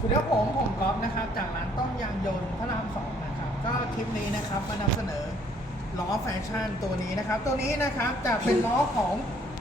สวัสดีครับผมผมก๊อฟนะครับจากร้านต้มยางยนต์พระรามสองนะครับก็คลิปนี้นะครับมานำเสนอล้อแฟชั่นตัวนี้นะครับ ตัวนี้นะครับจะเป็นล้อของ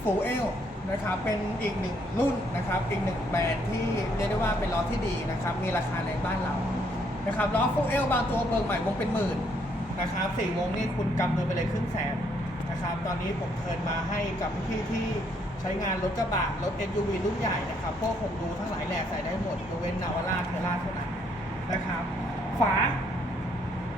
ฟูเอลนะครับเป็นอีกหนึ่งรุ่นนะครับอีกหนึ่งแบรนด์ที่เรียกได้ว่าเป็นล้อที่ดีนะครับมีราคาในบ้านเรานะครับล้อฟูเอลบางตัวเบิกใหม่วงเป็นหมื่นนะครับสี่วงนี่คุณกำเงินไปเลยครึ่งแสนนะครับตอนนี้ผมเทินมาให้กับพี่ที่ ใช้งานรถกระบะรถ SUV รุ่นใหญ่นะครับพวกผมดูทั้งหลายแหล่ใส่ได้หมดยกเว้นนาวาร่าเทล่าเท่านั้นนะครับ ฝา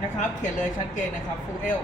นะครับ เขียนเลยชัดเจนนะครับฟูเอล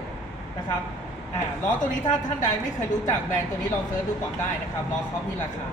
นะครับอ่าล้อตัวนี้ถ้าท่านใดไม่เคยรู้จักแบรนด์ตัวนี้ลองเซิร์ชดูก่อนได้นะครับล้อเขามีราคา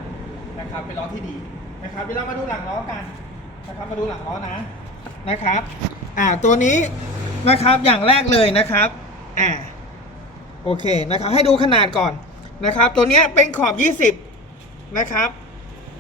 นะครับ เป็นล้อที่ดีนะครับเวเรามาดูหลังล้อกันนะครับ มาดูหลังล้อนะนะครับ อ่าตัวนี้นะครับอย่างแรกเลยนะครับอ่าโอเคนะครับ ให้ดูขนาดก่อน นะครับ ตัวเนี้ยเป็นขอบ 20 นะครับ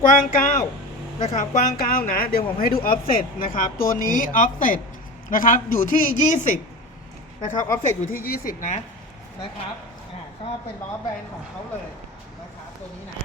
กว้าง 9 นะครับ กว้าง 9 นะ เดี๋ยวผมให้ดูออฟเซตนะครับ ตัวนี้ออฟเซตนะครับ อยู่ที่ 20 นะครับ ออฟเซตอยู่ที่ 20 นะ นะครับ อ่า ก็เป็นล้อแบรนด์ของเขาเลยนะครับ ตัวนี้นะ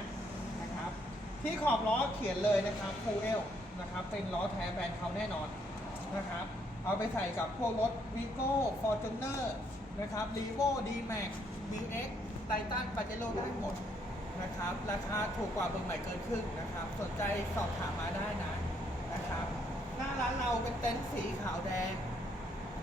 นะครับ ที่ขอบล้อเขียนเลยนะครับฟูเอลนะครับ เป็นล้อแท้แบรนด์เขาแน่นอน นะครับ เอาไปใส่กับพวกรถ Vigo Fortuner นะครับ r e v o D-Max BX Titan Pajero ไททันปาเจโร่ได้หมดนะครับ ราคาถูกกว่าเบอร์ใหม่เกินครึ่งนะครับ สนใจสอบถามมาได้นะนะครับ หน้าร้านเราเป็นเต็นท์สีขาวแดง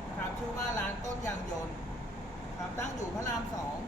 นะครับชื่อว่าร้านต้นยางยนต์ครับตั้งอยู่พระราม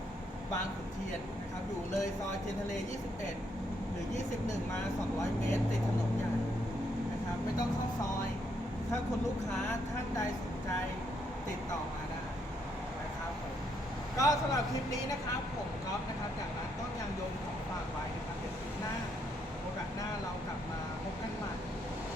2บางขุนเทียนนะครับ อยู่เลยซอยเทียนทะเล 21 หรือ 21 มา 200 เมตร ติดถนนใหญ่นะครับ ไม่ต้องเข้าซอย ถ้าคุณลูกค้าท่านใดสนใจติดต่อมาได้ ก็สำหรับคลิปนี้นะครับผมก๊อฟนะครับจากร้านต้นยางยมของฝากไว้นะครับเดี๋ยวคลิปหน้าโอกาสหน้าเรากลับมาพบกันใหม่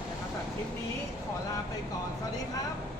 นะครับสำหรับคลิปนี้ขอลาไปก่อน สวัสดีครับ